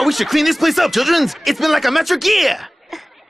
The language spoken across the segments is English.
Wow, we should clean this place up, children. It's been like a metric year.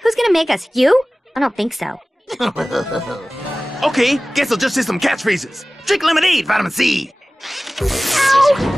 Who's gonna make us? You? I don't think so. Okay, guess I'll just say some catchphrases. Drink lemonade, vitamin C. Ow!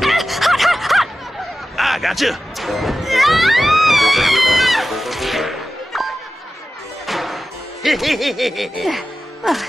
Ah, hot, hot, hot! Ah, gotcha.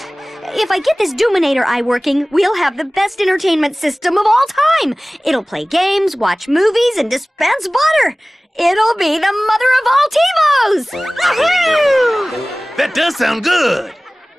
If I get this Doominator eye working, we'll have the best entertainment system of all time. It'll play games, watch movies, and dispense butter. It'll be the mother of all TiVos! Woohoo! that does sound good.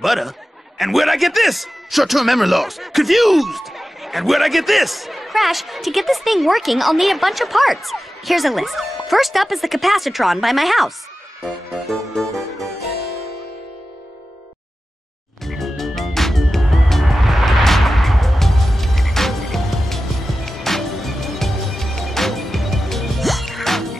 Butter. Uh, and where'd I get this? Short-term memory loss. Confused. And where'd I get this? Crash, to get this thing working, I'll need a bunch of parts. Here's a list. First up is the capacitron by my house.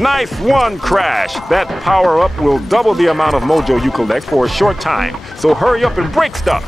Nice one, Crash. That power up will double the amount of mojo you collect for a short time. So hurry up and break stuff.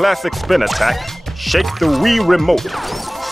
Classic spin attack, shake the Wii remote.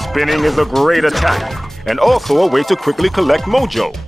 Spinning is a great attack, and also a way to quickly collect mojo.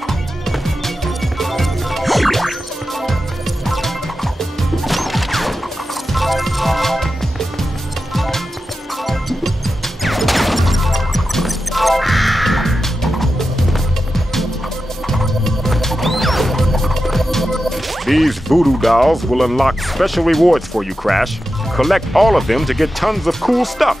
Voodoo dolls will unlock special rewards for you, Crash. Collect all of them to get tons of cool stuff.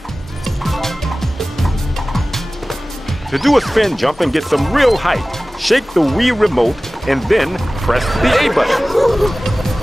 To do a spin jump and get some real height, shake the Wii remote and then press the A button.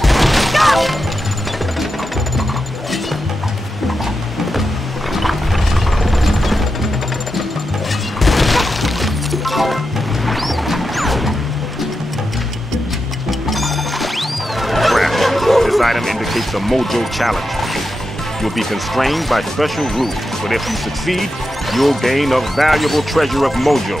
This item indicates a Mojo challenge. You'll be constrained by special rules, but if you succeed, you'll gain a valuable treasure of Mojo.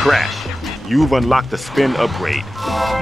Crash, you've unlocked the spin upgrade.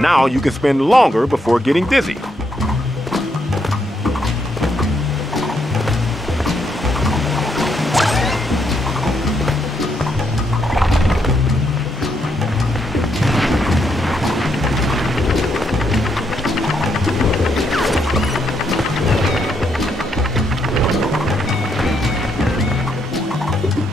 Now you can spin longer before getting dizzy.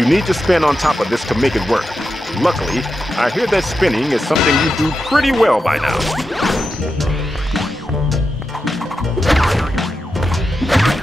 You need to spin on top of this to make it work. Luckily, I hear that spinning is something you do pretty well by now.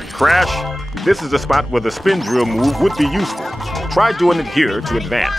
Crash, this is a spot where the spin drill move would be useful. Try doing it here to advance.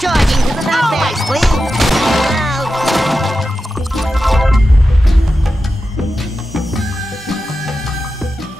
Charging to the nutbags, please.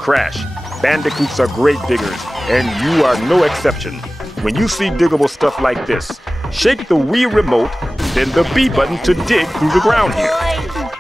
Crash, bandicoots are great diggers, and you are no exception. When you see diggable stuff like this, shake the Wii remote, then the B button to dig through the ground here.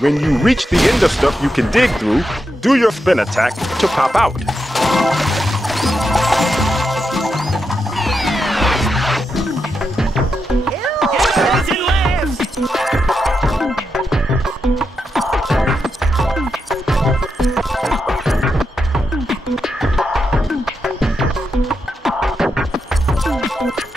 When you reach the end of stuff you can dig through, do your spin attack to pop out.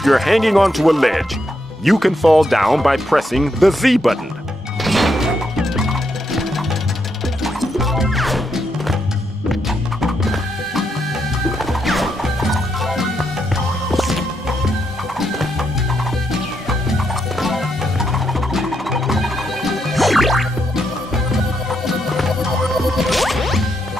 If you're hanging onto a ledge, you can fall down by pressing the Z button.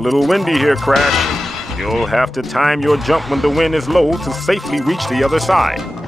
Little windy here, Crash. You'll have to time your jump when the wind is low to safely reach the other side.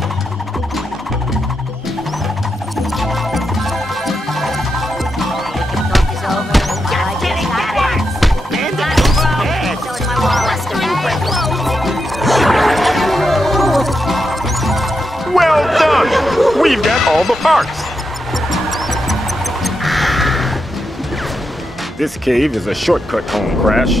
Cave is a shortcut home, Crash.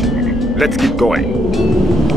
Let's keep going.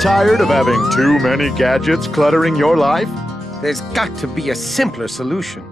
Tired of having too many gadgets cluttering your life? There's got to be a simpler solution.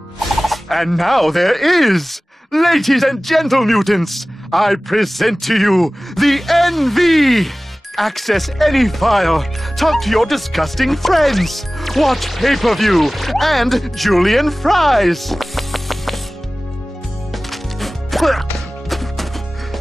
And now there is! Ladies and gentle mutants, I present to you the NV! Access any file, talk to your disgusting friends, watch pay per view, and julienne fries!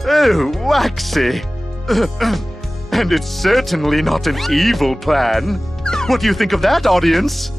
Oh, waxy. And it's certainly not an evil plan. What do you think of that, audience?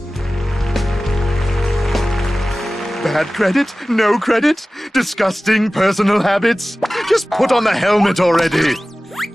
Bad credit? No credit? Disgusting personal habits? Just put on the helmet already!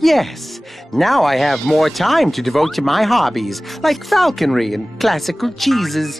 Yes, now I have more time to devote to my hobbies, like falconry and classical cheeses.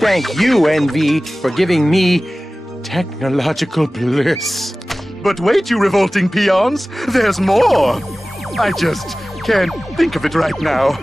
Thank you, NV, for giving me technological bliss. But wait, you revolting peons! There's more! I just can't think of it right now.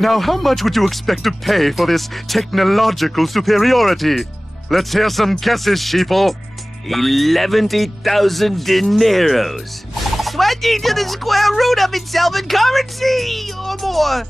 Now, how much would you expect to pay for this technological superiority? Let's hear some guesses, sheeple. 11,000 dineros. 20 to the square root of its Elven currency or more.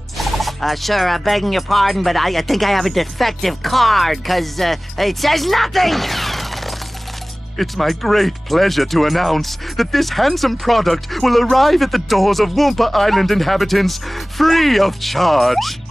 Uh, sir, I'm begging your pardon, but I, I think I have a defective card, because uh, it says nothing. It's my great pleasure to announce that this handsome product will arrive at the doors of Wumpa Island inhabitants free of charge.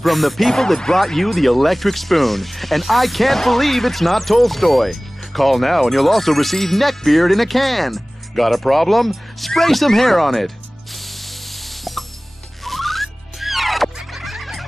From the people that brought you the electric spoon, and I can't believe it's not Tolstoy. Call now and you'll also receive neckbeard in a can. Got a problem? Spray some hair on it.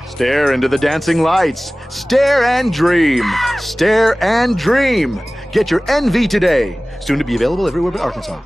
Stare into the dancing lights. Stare and dream. Stare and dream. Get your NV today. Soon to be available everywhere but Arkansas.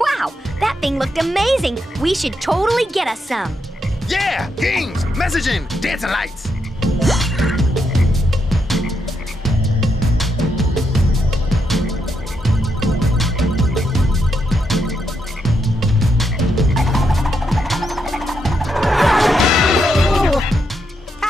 Wow, that thing looked amazing. We should totally get us some. Yeah, games, messaging, dancing lights.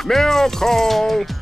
Mail call.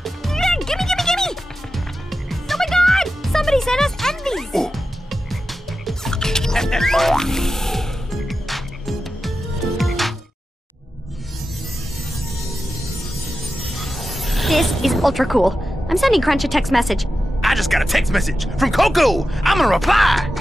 This is ultra cool. I'm sending Crunch a text message. I just got a text message from Coco. I'm gonna reply.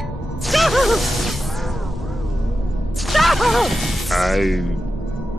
I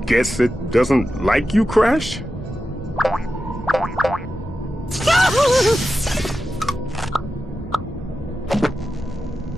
guess it doesn't like you, Crash?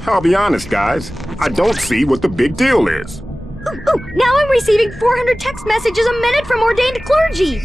I'll be honest, guys. I don't see what the big deal is. Ooh, now I'm receiving 400 text messages a minute from ordained clergy.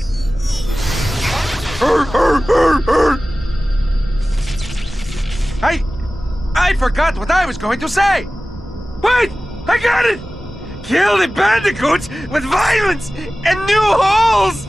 I. I forgot what I was going to say. Wait! I got it! Kill the bandicoots with violence and new holes!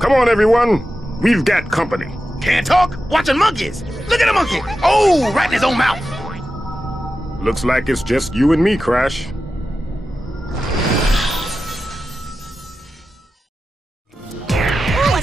Come on, everyone. We've got company. Can't talk? Watching monkeys. Look at the monkey. Oh, right in his own mouth. Looks like it's just you and me, Crash. Ooh,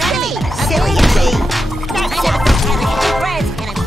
enemy! Silly enemy! That's it! Friends and.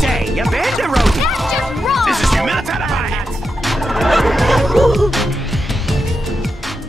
Say, you bandit rodent! That's just wrong! This is Humilitata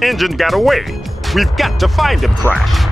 N. Gin got away. We've got to find him, Crash.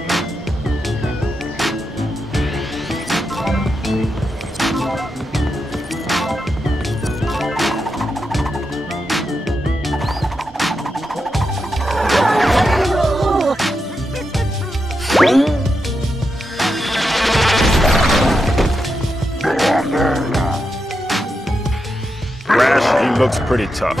Looks pretty tough.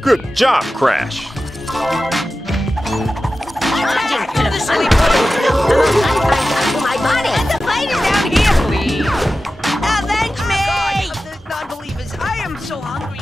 Good job, Crash. My body! The fighter down here, please! Avenge me! Non-believers, I am so hungry.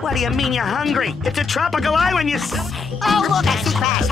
What do you mean you're hungry? It's a tropical island, you. s- Oh, look, I see Crash!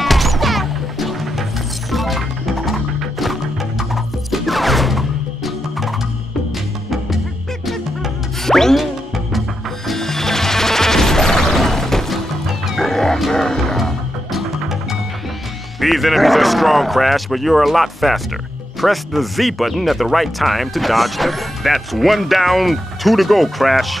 Strong, Crash, but you're a lot faster. Press the Z button at the right time to dodge them. That's one down, two to go, Crash.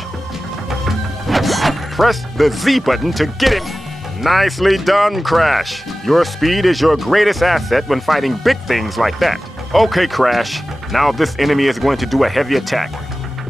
Press the Z button to get him. Nicely done, Crash. Your speed is your greatest asset when fighting big things like that. Okay, Crash. Now this enemy is going to do a heavy attack.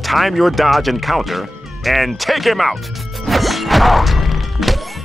Time your dodge and counter, and take him out.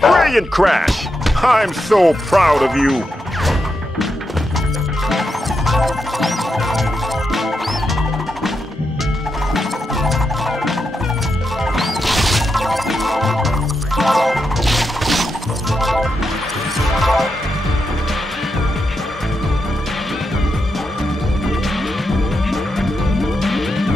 Brilliant, Crash. I'm so proud of you. You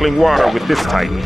sparkling water with this Titan.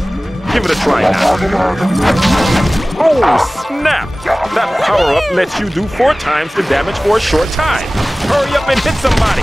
Give it a try now. Oh, snap! That power-up lets you do four times the damage for a short time. Hurry up and hit somebody!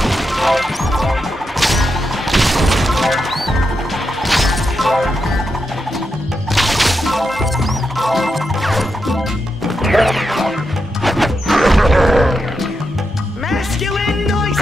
Masculine noises!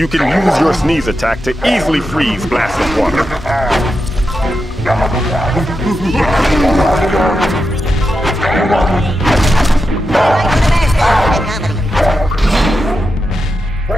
You can use your sneeze attack to easily freeze blasted water.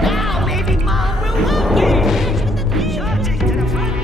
Now, baby mom, we're walking! Charging to the front.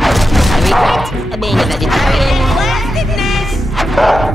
I regret being a vegetarian. Blastedness!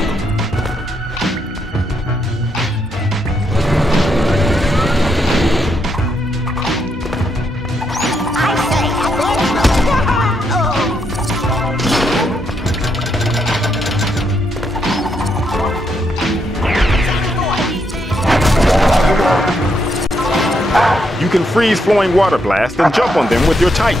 Freeze flowing water blast and jump on them with your Titan.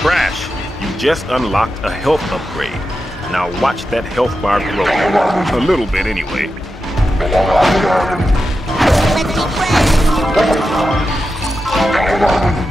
Crash, you just unlocked a health upgrade. Now watch that health bar grow. A little bit anyway. Let's.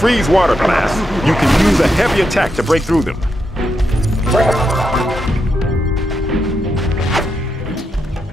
freeze water blasts. You can use a heavy attack to break through them.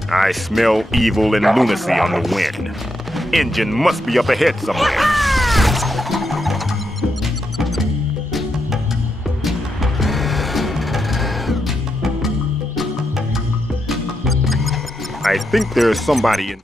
I smell evil and lunacy on the wind. N. Gin must be up ahead somewhere. I think there is somebody in...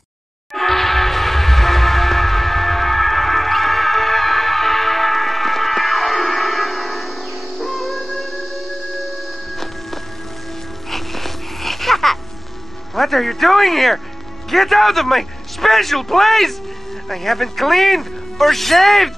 What are you doing here? Get out of my special place! I haven't cleaned or shaved!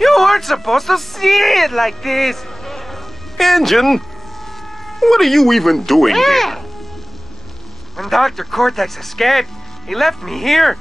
You weren't supposed to see it like this! N. Gin! What are you even doing ah! here? When Dr. Cortex escaped, he left me here.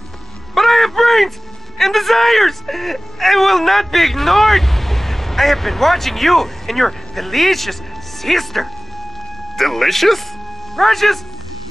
But I have brains and desires and will not be ignored. I have been watching you and your delicious sister. Delicious? Precious!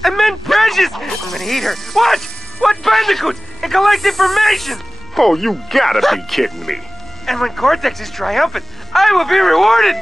I meant precious! I'm gonna eat her. Watch! Watch bandicoots and collect information! Oh, you gotta be kidding me. And when Cortex is triumphant, I will be rewarded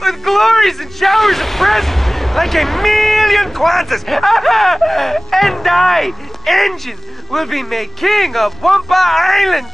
with glories and showers of presents like a million kwanzas. and I, N. Gin, will be made king of Wumpa Island.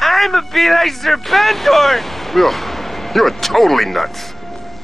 I'm a be like Serpentor. Ugh, you're totally nuts.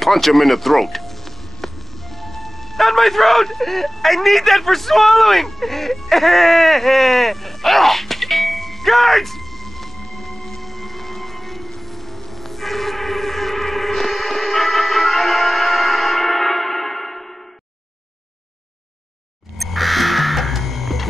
Punch him in the throat. Not my throat! I need that for swallowing! Guards!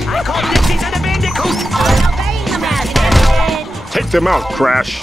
I call Dixie to the Bandicoot! Obeying the master. Take them out, Crash.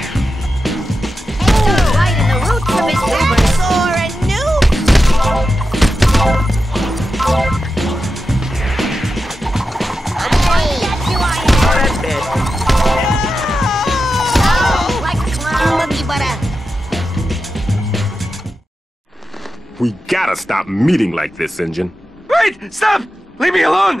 Gotta stop meeting like this, N. Gin. Wait! Stop! Leave me alone!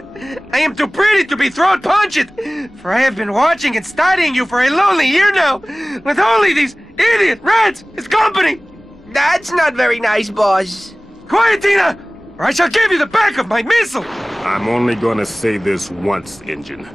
I am too pretty to be thrown punched! For I have been watching and studying you for a lonely year now, with only these idiot rats as company! That's not very nice, boss. Quiet, Tina! Or I shall give you the back of my missile! I'm only gonna say this once, N. Gin.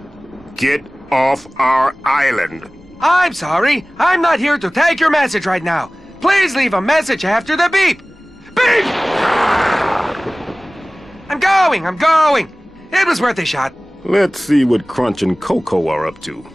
Get off our island. I'm sorry. I'm not here to take your message right now. Please leave a message after the beep. Beep! I'm going, I'm going. It was worth a shot. Let's see what Crunch and Coco are up to.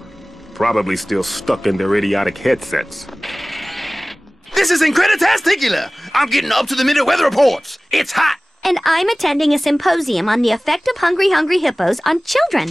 Probably still stuck in their idiotic headsets. This is Increditasticular! I'm getting up to the minute weather reports. It's hot. And I'm attending a symposium on the effect of hungry, hungry hippos on children.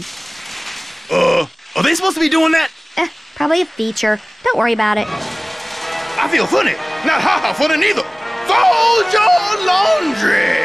Uh, are they supposed to be doing that? Eh, probably a feature. Don't worry about it. I feel funny. Not ha ha funny neither. Fold your laundry.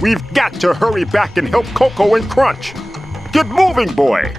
We've got to hurry back and help Coco and Crunch. Get moving, boy.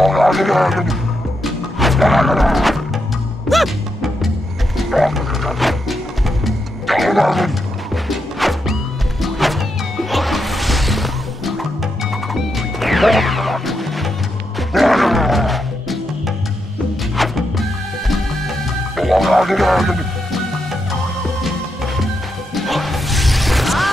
Oh, delicious.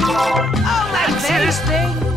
Oh, like this thing?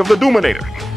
Of the Doominator.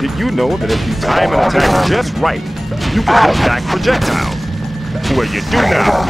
Did you know that if you time an attack just right, you can hit back projectiles? Well, you do now.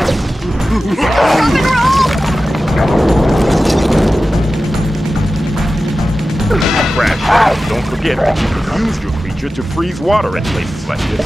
Crash, don't forget that you can use your creature to freeze water at places like this.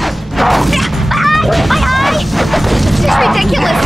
My eye! This is ridiculous!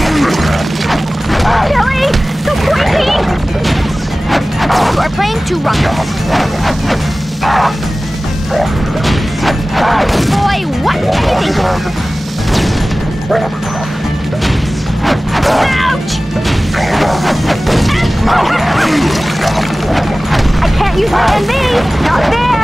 Billy! So pointy! You are playing too rough. Boy, what do you think? Ouch! I can't use my NV! Not fair!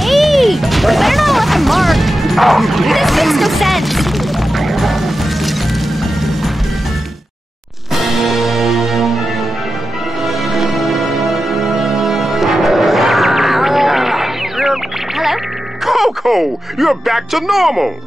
Hey! Better not left a mark! This makes no sense! Coco, you're back to normal.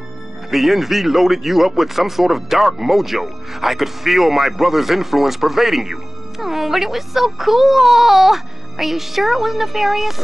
The NV loaded you up with some sort of dark mojo. I could feel my brother's influence pervading you. Oh, but it was so cool! Are you sure it was nefarious?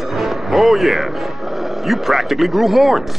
Oh, yeah. You practically grew horns.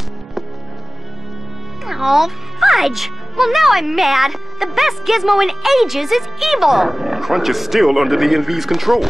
Oh, fudge! Well, now I'm mad! The best gizmo in ages is evil! Crunch is still under the NV's control.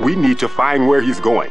We need to find where he's going.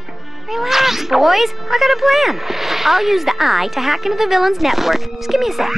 Relax, boys. I got a plan. I'll use the eye to hack into the villain's network. Just give me a sec.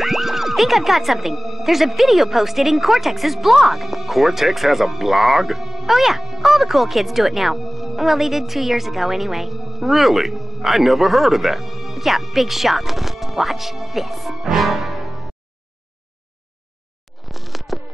Think I've got something. There's a video posted in Cortex's blog. Cortex has a blog? Oh, yeah. All the cool kids do it now. Well, they did two years ago anyway. Really? I never heard of that. Yeah, big shock. Watch this.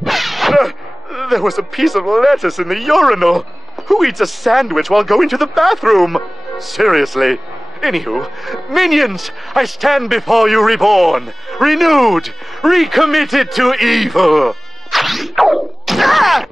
Uh, there was a piece of lettuce in the urinal. Who eats a sandwich while going to the bathroom? Seriously. Anywho, minions, I stand before you reborn, renewed, recommitted to evil. Ah!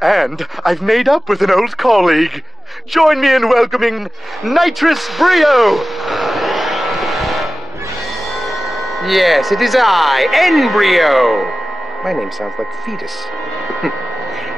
And I've made up with an old colleague. Join me in welcoming Nitrus Brio. Yes, it is I, N. Brio. My name sounds like fetus.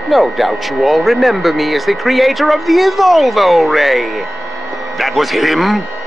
no doubt you all remember me as the creator of the Evolvo Ray. That was him?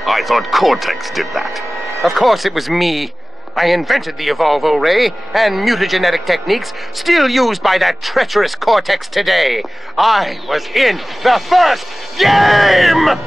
I thought Cortex did that. Of course it was me. I invented the Evolvo Ray and mutagenetic techniques still used by that treacherous Cortex today. I was in the first game!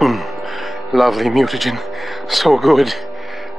Hmm. Lovely mutagen. So good.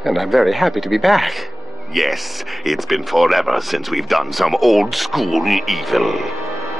And I'm very happy to be back. Yes, it's been forever since we've done some old school evil.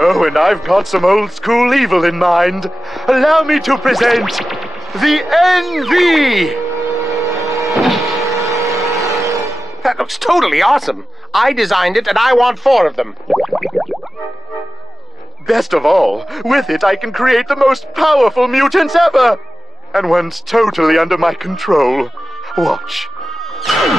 Oh, and I've got some old school evil in mind. Allow me to present the NV! That looks totally awesome. I designed it and I want four of them. Best of all, with it I can create the most powerful mutants ever! And one's totally under my control. Watch.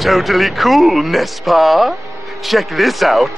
Totally cool, Nespa. Check this out.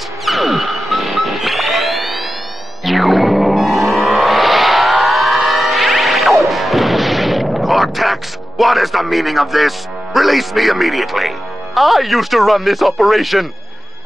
Cortex, what is the meaning of this? Release me immediately. I used to run this operation,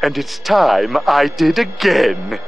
and it's time I did again.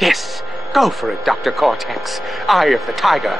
Yes, go for it, Dr. Cortex. Eye of the Tiger.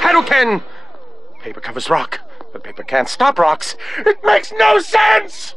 Hadouken! Paper covers rock, but paper can't stop rocks. It makes no sense!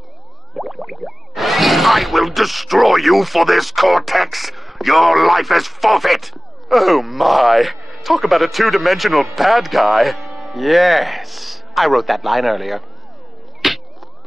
I will destroy you for this, Cortex. Your life is forfeit. Oh my. Talk about a two dimensional bad guy. Yes, I wrote that line earlier.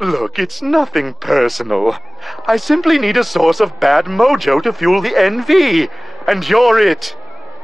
Look, it's nothing personal. I simply need a source of bad mojo to fuel the NV. And you're it.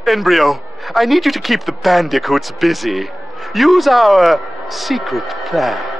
N. Brio, I need you to keep the bandicoots busy. Use our secret plan.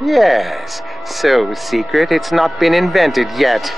Yes, so secret it's not been invented yet.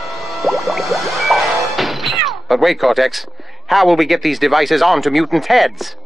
But wait, Cortex. How will we get these devices onto mutants' heads?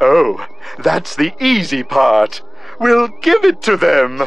Oh, that's the easy part. We'll give it to them. oh,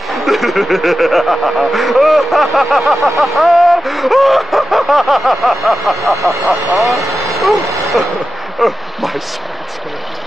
my sides hurt.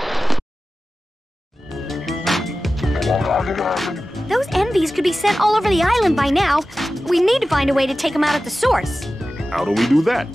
Those NVs could be sent all over the island by now. We need to find a way to take them out at the source. How do we do that?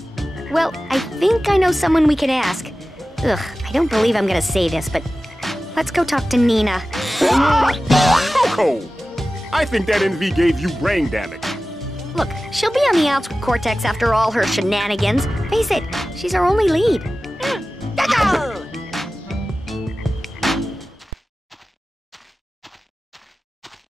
Well, I think I know someone we can ask. Ugh, I don't believe I'm gonna say this, but let's go talk to Nina. Coco! I think that NV gave you brain damage. Look, she'll be on the outs with cortex after all her shenanigans. Face it, she's our only lead.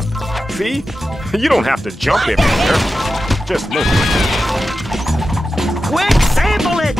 Up. See? You don't have to jump everywhere. Just move. Quick, sample it!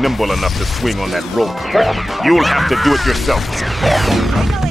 Nimble enough to swing on that rope. You'll have to do it yourself.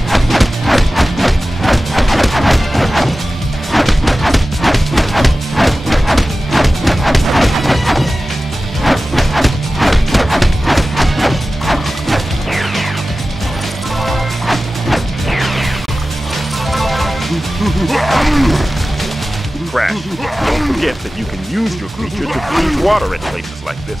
Creature to freeze water at places like this.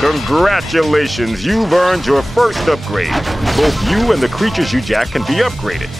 Congratulations, you've earned your first upgrade. Both you and the creatures you jack can be upgraded.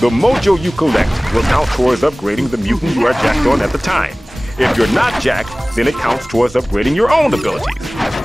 The mojo you collect will count towards upgrading the mutant you are jacked on at the time. If you're not jacked, then it counts towards upgrading your own abilities.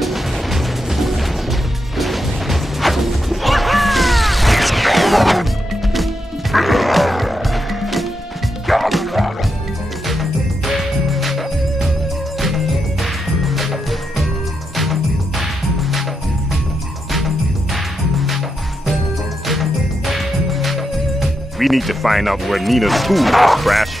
Need to find out where Nina's school is, Crash.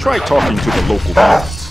Try talking to the local mutants.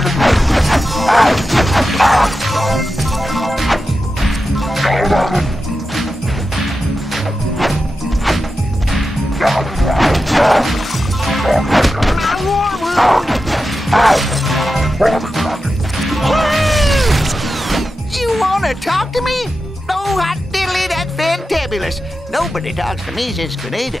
You wanna talk to me? Oh, hot diddly, that's fantabulous. Nobody talks to me since Grenada.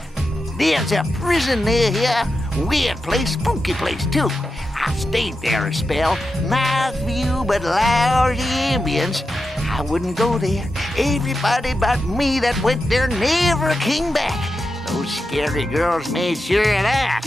There's a prison near here. Weird place, spooky place, too. I stayed there a spell. Nice view, but lousy ambience. I wouldn't go there. Everybody but me that went there never came back. Those scary girls made sure of that.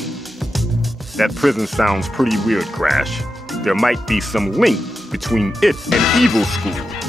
That prison sounds pretty weird, Crash. There might be some link between it and Evil School.